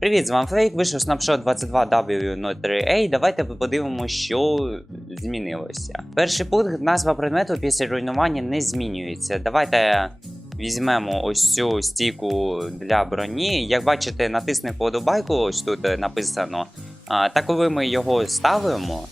Привіт, з вами Фейк, вийшов снапшот 22W03A. Давайте подивимося, що змінилося. Перший пункт назва предмету після руйнування не змінюється. Давайте візьмемо ось цю стійку для броні. Як бачите, натисни подобайку, ось тут написано. Та коли ми його ставимо,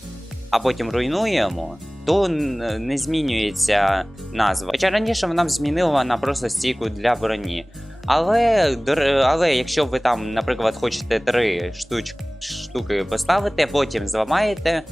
а потім руйнуємо, то не змінюється назва. Хоча раніше вона б змінила на просто стійку для броні. Але, але якщо ви там, наприклад, хочете три штуч, штуки поставити, потім зламаєте,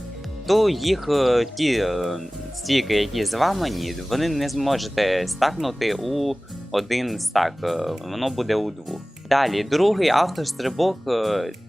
то їх е, ті е, стійки, які зламані, вони не зможете стакнути у один стак. е, Воно буде у двох. Далі, другий автострибок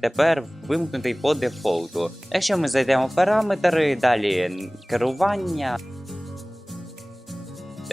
тепер вимкнутий по дефолту. Якщо ми зайдемо в параметри, далі керування.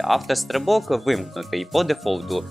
Автострибок вимкнутий по дефолту.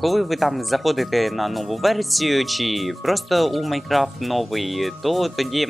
Коли ви там заходите на нову версію, чи просто у Minecraft новий, то тоді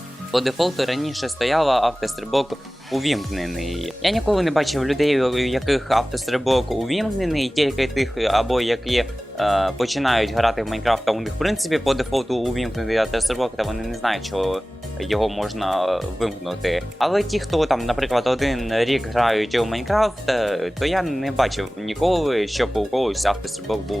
по дефолту раніше стояла автострибок увімкнений. Я ніколи не бачив людей, у яких автострибок увімкнений, тільки тих, або які е, починають грати в Minecraft, а у них в принципі по дефолту увімкнений автострибок, та вони не знають, що його можна е, вимкнути. Але ті, хто там, наприклад, один рік грають у Майнкрафт, е, то я не бачив ніколи, щоб у когось автострибок був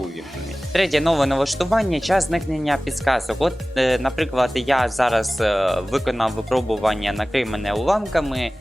увімкнений. Третє нове налаштування час зникнення підсказок. От, е, наприклад, я зараз виконав випробування накрий мене уламками. е,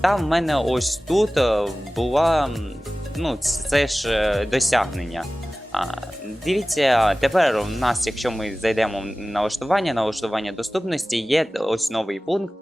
Та в мене ось тут була. Ну, це ж досягнення. Дивіться, тепер у нас, якщо ми зайдемо в налаштування, налаштування доступності, є ось новий пункт.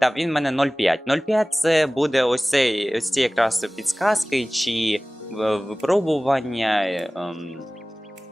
Та він в мене 0,5. 0,5 це буде ось цей ось ці якраз підсказки чи е, випробування. ем,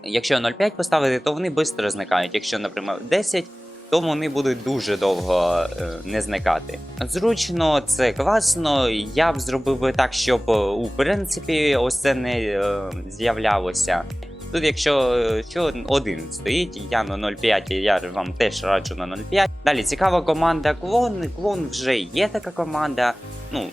Якщо 0,5 поставити, то вони швидко зникають. Якщо, наприклад, 10, то вони будуть дуже довго е, не зникати. Зручно, це класно. Я б зробив би так, щоб е, у принципі ось це не е, з'являлося. Тут, якщо що один стоїть, я на 0,5, я вам теж раджу на 0,5. Далі цікава команда клон. Клон вже є така команда. Ну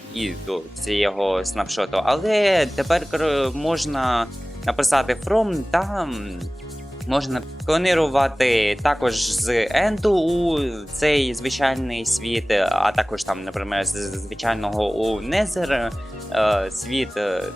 і до цього снапшоту, але тепер можна написати from та можна клонирувати також з енду у цей звичайний світ, а також там, наприклад, з звичайного у Nether е, світ.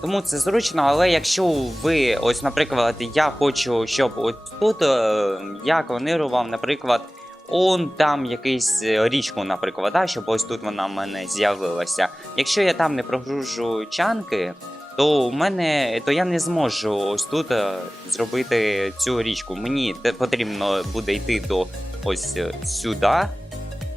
Тому це зручно, але якщо ви, ось, наприклад, я хочу, щоб ось тут е, я клонирував, наприклад. Он там якийсь річку, наприклад, да, щоб ось тут вона в мене з'явилася. Якщо я там не прогружу чанки, то у мене то я не зможу ось тут е, зробити цю річку. Мені потрібно буде йти до ось е, сюди,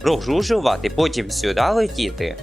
прогружувати, потім сюди летіти,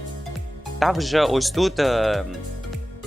та вже ось тут е,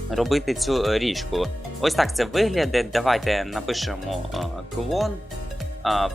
робити цю річку. Ось так це виглядає. Давайте напишемо клон.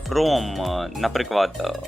From, наприклад,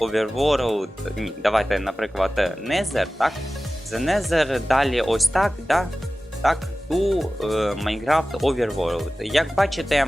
Overworld. Ні, давайте, наприклад, Nether, так? The Nether, далі ось так, да? Так, е, Minecraft Overworld. Як бачите,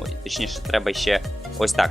ой, точніше, треба ще ось так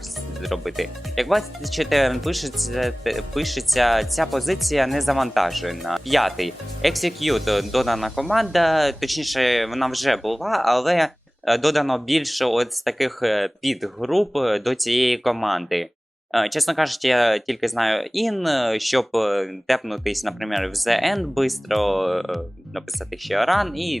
зробити. Як бачите, пишеться, пишеться ця позиція не завантажена. П'ятий. Execute е, додана команда, точніше, вона вже була, але е, додано більше от таких е, підгруп е, до цієї команди. Е, Чесно кажучи, я тільки знаю in, е, щоб е, тепнутись, наприклад, в the end бистро, е, написати ще run і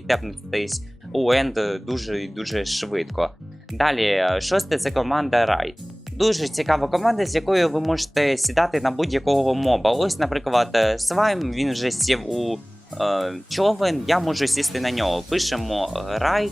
тепнутись у end дуже дуже швидко. Далі, е, шосте це команда Ride. Дуже цікава команда, з якою ви можете сідати на будь-якого моба. Ось, наприклад, е, Slime, він вже сів у е, човен, я можу сісти на нього. Пишемо е, Ride.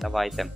Давайте.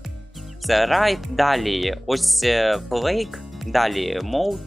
Це Ride, далі ось е, Flake, далі Mode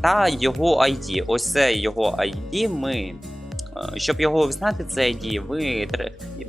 та його ID. Ось це його ID. Ми, е, щоб його взнати, це ID, ви,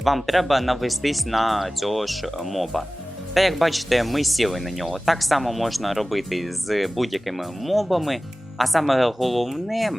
вам треба навестись на цього ж моба. Та як бачите, ми сіли на нього. Так само можна робити з будь-якими мобами. А саме головне,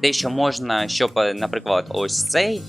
те, що можна, щоб, е, наприклад, ось цей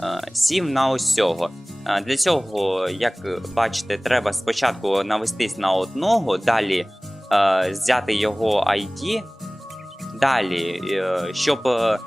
е, сів на ось цього. Е, Для цього, як бачите, треба спочатку навестись на одного, далі е, взяти його ID. Далі, е, щоб, е,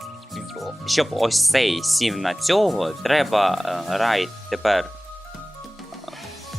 щоб ось цей сів на цього, треба е, райт тепер е,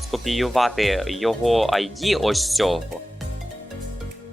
скопіювати його ID ось цього.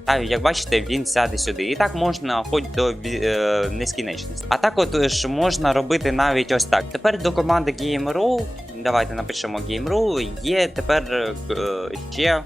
Та, як бачите, він сяде сюди. І так можна хоч до е, нескінченності. А так от ж можна робити навіть ось так. Тепер до команди GameRow, давайте напишемо GameRow, є тепер е, ще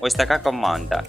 ось така команда.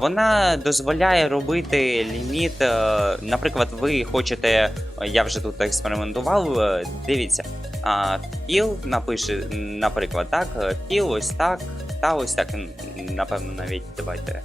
Вона дозволяє робити ліміт. е, Наприклад, ви хочете, е, я вже тут експериментував. е, Дивіться, а, філ напише, наприклад, так, філ ось так, та ось так. Напевно, навіть давайте.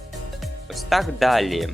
Ось так далі.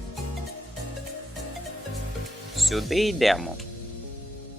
Сюди йдемо.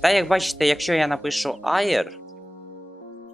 Та як бачите, якщо я напишу Air,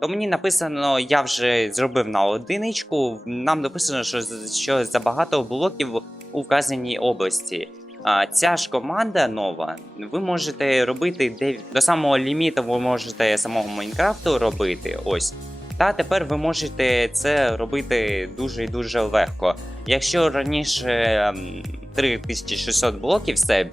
то мені написано, я вже зробив на одиничку. Нам написано, що, що забагато блоків у вказаній області. А ця ж команда нова, ви можете робити де до самого ліміту, ви можете самого Майнкрафту робити. Ось. Та тепер ви можете це робити дуже і дуже легко. Якщо раніше м, 3600 блоків, це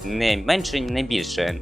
не менше, не більше.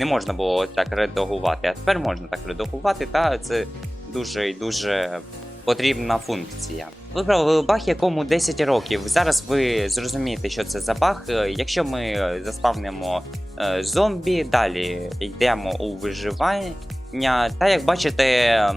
Не можна було так редагувати, а тепер можна так редагувати, та це дуже і дуже потрібна функція. Вибрали баг, якому 10 років. Зараз ви зрозумієте, що це за баг. Е, Якщо ми заспавнимо е, зомбі, далі йдемо у виживання. Та як бачите,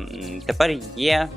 тепер є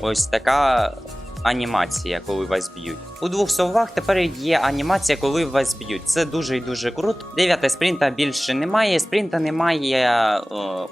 ось така анімація, коли вас б'ють. У двох словах тепер є анімація, коли вас б'ють. Це дуже і дуже круто. Дев'яте спринта більше немає. Спринта немає е,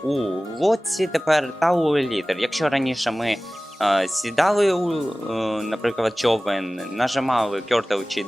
у лодці тепер та у літер. Якщо раніше ми е, сідали у, е, наприклад, човен, нажимали Turtle чи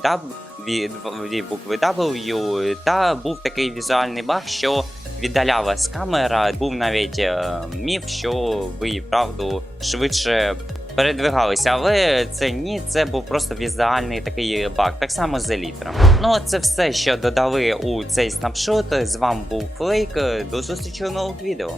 дві, дв- букви W, та був такий візуальний баг, що віддаляла вас камера. Був навіть е, міф, що ви правду швидше передвигалися, але це ні, це був просто візуальний такий баг, так само з елітром. Ну, це все, що додали у цей снапшот. З вами був Флейк. До зустрічі у нових відео.